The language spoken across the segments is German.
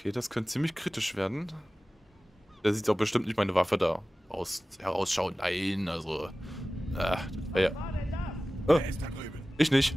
Okay, das könnte ziemlich kritisch werden. Der sieht doch bestimmt nicht meine Waffe da aus herausschauen. Nein, also. Äh, ja. Oh, ich nicht.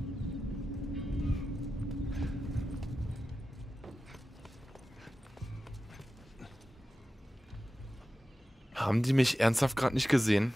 Haben die mich ernsthaft gerade nicht gesehen?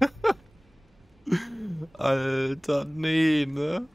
Alter, nee, ne?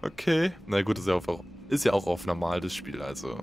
Okay. Na gut, ist ja, auch, ist ja auch auf normal das Spiel, also.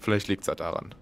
Vielleicht liegt es ja daran.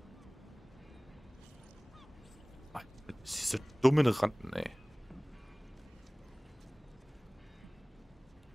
Diese dummen Randen, ey.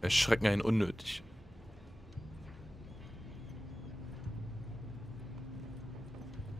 Erschrecken einen unnötig.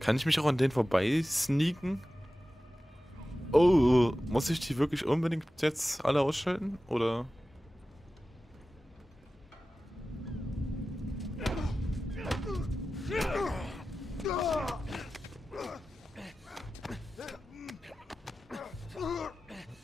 Kann ich mich auch an denen vorbei sneaken? Oh, muss ich die wirklich unbedingt jetzt alle ausschalten? Oder?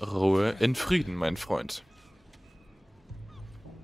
Ruhe in Frieden, mein Freund.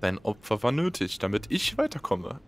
Dein Opfer war nötig, damit ich weiterkomme.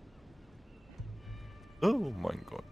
Oh mein Gott.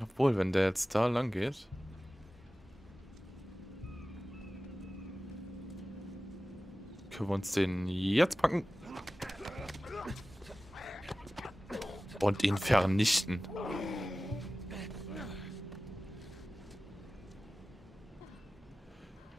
Obwohl, wenn der jetzt da lang geht... Können wir uns den jetzt packen? Und ihn vernichten.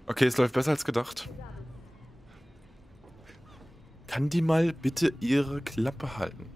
Okay, es läuft besser als gedacht. Kann die mal bitte ihre Klappe halten?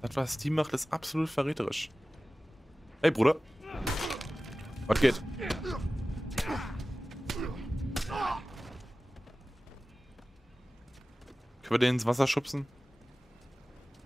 Das, was die macht, ist absolut verräterisch. Hey, Bruder. Was geht? Können wir den ins Wasser schubsen?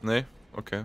Nee? Okay.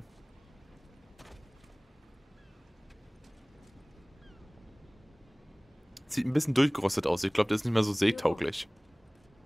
Sieht ein bisschen durchgerostet aus. Ich glaube, der ist nicht mehr so seetauglich.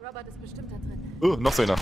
Robert ist bestimmt da drin. Oh, noch so einer.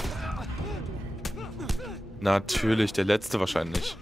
Natürlich, der letzte wahrscheinlich.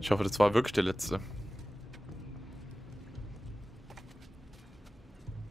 Ich hoffe, das war wirklich der letzte.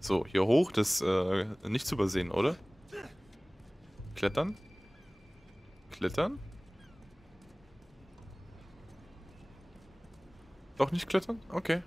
So, hier hoch, das äh, nicht zu übersehen, oder? Klettern? Klettern? Doch nicht klettern? Okay.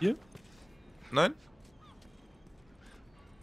Hier? Nein?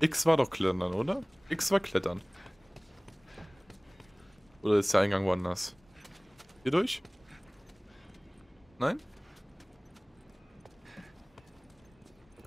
X war doch klettern, oder? X war klettern. Oder ist der Eingang woanders? Hier durch? Nein?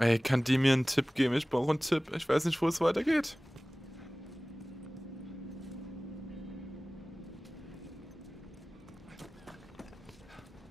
Ey, kann die mir einen Tipp geben? Ich brauche einen Tipp. Ich weiß nicht, wo es weitergeht.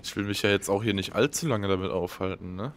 Ich will mich ja jetzt auch hier nicht allzu lange damit aufhalten, ne?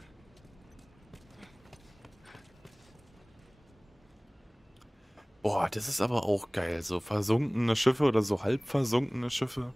Boah, das ist aber auch geil. So versunkene Schiffe oder so halb versunkene Schiffe.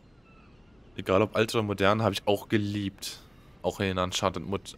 Egal ob alt oder modern, habe ich auch geliebt. Auch in den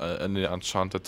äh, in den Uncharted.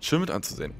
Schön mit anzusehen.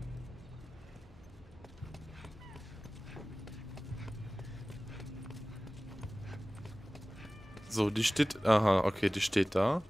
So, die steht... Aha, okay, die steht da.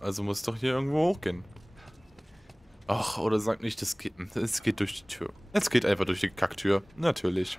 Also muss doch hier irgendwo hochgehen. Ach, oder sag nicht, das geht... Es geht durch die Tür. Es geht einfach durch die Kacktür. Natürlich.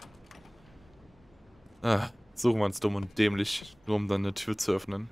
Ah, suchen wir uns dumm und dämlich, nur um dann eine Tür zu öffnen.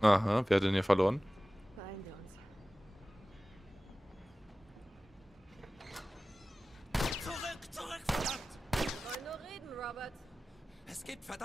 Aha, wer hat denn hier verloren?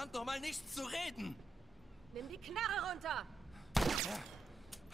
Verdammt nochmal nichts zu reden. Nimm die Knarre runter.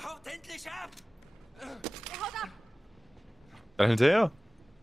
Haut endlich ab. Er haut ab. Dann hinterher.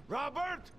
Robert!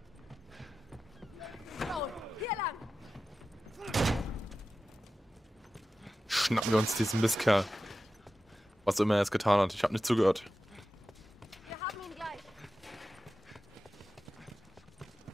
Oh, hier lang. Schnappen wir uns diesen Mistkerl. Was immer er es getan hat. Ich habe nicht zugehört. Wir haben ihn gleich.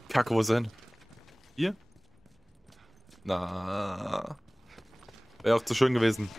Kacke, wo ist er hin? Na. Wäre auch zu schön gewesen.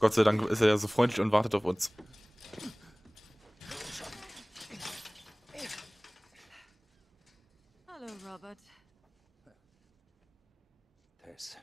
Gott sei Dank ist er ja so freundlich und wartet auf uns. Robert. Tess.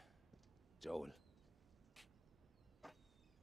Joel.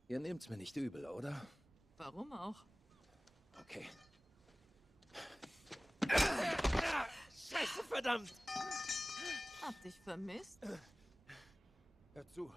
Ihr nehmt's mir nicht übel, oder? Warum auch? Okay. Scheiße, verdammt! Hab dich vermisst? Hört zu.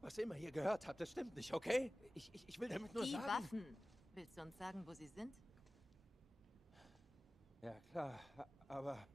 Was ihr immer hier gehört habt, das stimmt nicht, okay? Ich, ich, ich will damit nur Die sagen... Waffen. Willst du uns sagen, wo sie sind? Ja, klar, aber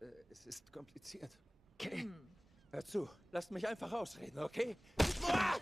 äh, es ist kompliziert. Okay. Hm. Hört zu, lasst mich einfach ausreden, okay? Ah!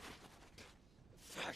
Fuck.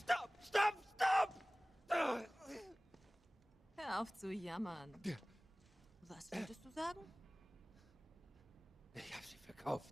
Stopp, stopp, stopp! Hör auf zu jammern. Was wolltest du sagen? Ich habe sie verkauft.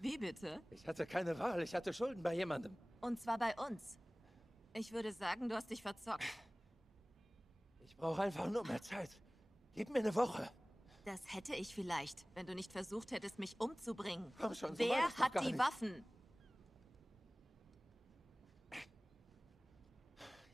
Wie bitte? Ich hatte keine Wahl, ich hatte Schulden bei jemandem. Und zwar bei uns. Ich würde sagen, du hast dich verzockt. Ich brauche einfach nur mehr Zeit. Gib mir eine Woche. Das hätte ich vielleicht, wenn du nicht versucht hättest, mich umzubringen. Komm schon, so Wer hat die nicht. Waffen?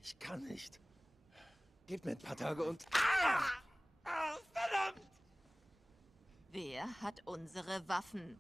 Ich kann nicht. Gib mir ein paar Tage und... Ah! Ah, verdammt! Wer hat unsere Waffen?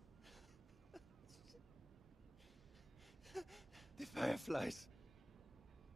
Die Fireflies.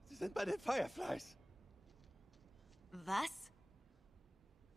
Sie sind bei den Fireflies. Was?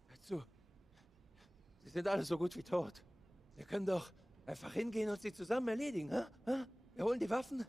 Hör zu. Sie sind alle so gut wie tot. Wir können doch einfach hingehen und sie zusammen erledigen, hä? Wir holen die Waffen.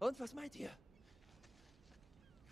Und was meint ihr?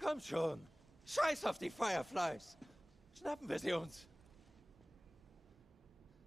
Kommt schon. Scheiß auf die Fireflies. Schnappen wir sie uns.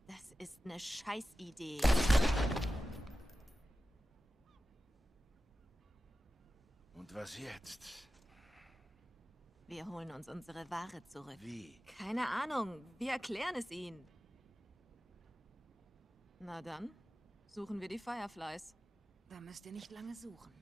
Das ist eine Scheißidee. Und was jetzt? Wir holen uns unsere Ware zurück. Wie? Keine Ahnung. Wir erklären es ihnen. Na dann, suchen wir die Fireflies. Da müsst ihr nicht lange suchen.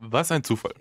Was ein Zufall.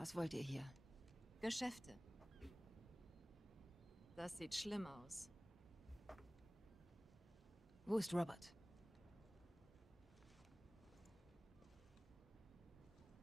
Was wollt ihr hier? Geschäfte. Das sieht schlimm aus. Wo ist Robert?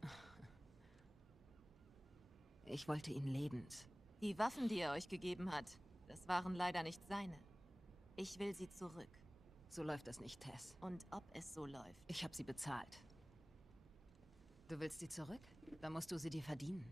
Ich wollte ihn lebend. Die Waffen, die er euch gegeben hat, das waren leider nicht seine. Ich will sie zurück. So läuft das nicht, Tess. Und ob es so läuft. Ich habe sie bezahlt. Du willst sie zurück? Dann musst du sie dir verdienen.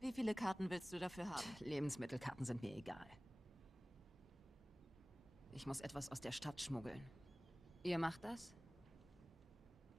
Wie viele Karten willst du dafür haben? Lebensmittelkarten sind mir egal. Ich muss etwas aus der Stadt schmuggeln. Ihr macht das?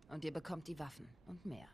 Und ihr bekommt die Waffen und mehr.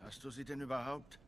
Hast du sie denn überhaupt?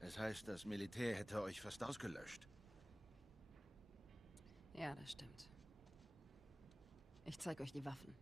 Es heißt, das Militär hätte euch fast ausgelöscht. Ja, das stimmt. Ich zeig euch die Waffen.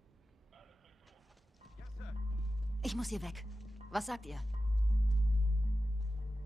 Ich muss hier weg. Was sagt ihr?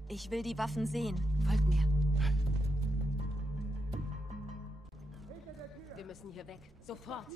Ich will die Waffen sehen. Folgt mir. Wir müssen hier weg. Sofort.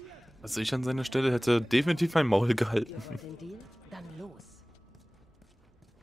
Also ich an seiner Stelle hätte definitiv mein Maul gehalten. Dann los.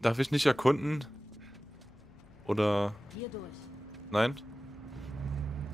Darf ich nicht erkunden? Oder... Hier durch. Nein?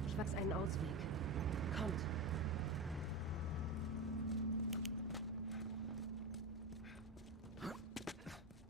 Ich wachs einen Ausweg.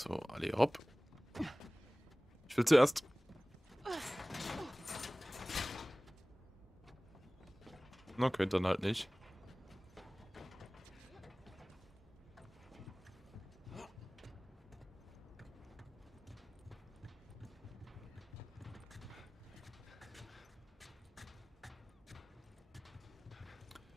So, alle hopp. Ich will zuerst... Okay, dann halt nicht.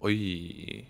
Ui.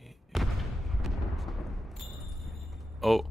Oh.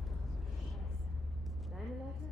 Deine Leute?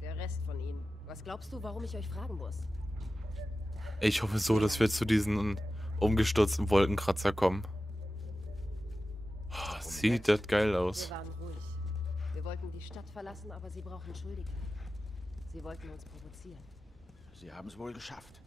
Der Rest von ihnen. Was glaubst du, warum ich euch fragen muss? Ich hoffe so, dass wir zu diesen umgestürzten Wolkenkratzer kommen. Oh, sieht das geil aus. Wir waren ruhig. Wir wollten die Stadt verlassen, aber sie brauchen Schuldige. Sie wollten uns provozieren. Sie haben es wohl geschafft.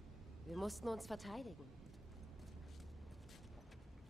Wir mussten uns verteidigen.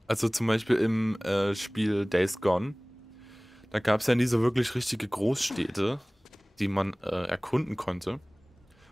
Also zum Beispiel im äh, Spiel Days Gone, da gab es ja nie so wirklich richtige Großstädte, die man äh, erkunden konnte.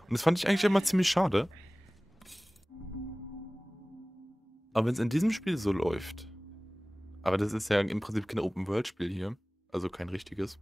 Und das fand ich eigentlich immer ziemlich schade. Aber wenn es in diesem Spiel so läuft. Aber das ist ja im Prinzip kein Open-World-Spiel hier. Also kein richtiges.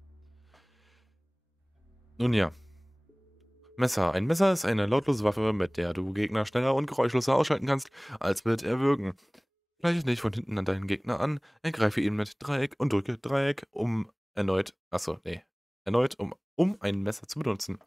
Nun ja. Messer. Ein Messer ist eine lautlose Waffe, mit der du Gegner schneller und geräuschloser ausschalten kannst, als mit erwürgen. Gleiche dich von hinten an deinen Gegner an, ergreife ihn mit Dreieck und drücke Dreieck, um erneut, achso, nee, erneut, um, um ein Messer zu benutzen.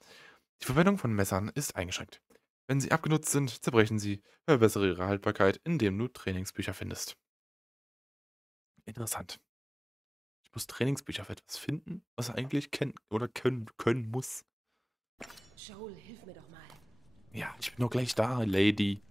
Die Verwendung von Messern ist eingeschränkt. Wenn sie abgenutzt sind, zerbrechen sie, verbessere ihre Haltbarkeit, indem du Trainingsbücher findest. Interessant. Ich muss Trainingsbücher für etwas finden, was er eigentlich kennen oder können, können muss. Joel, hilf mir doch mal. Ja, ich bin doch gleich da, Lady.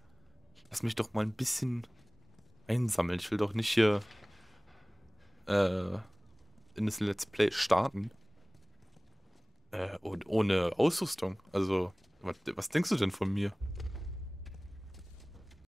Lass mich doch mal ein bisschen einsammeln. Ich will doch nicht hier äh, in das Let's Play starten. Äh, und ohne Ausrüstung. Also, was, was denkst du denn von mir?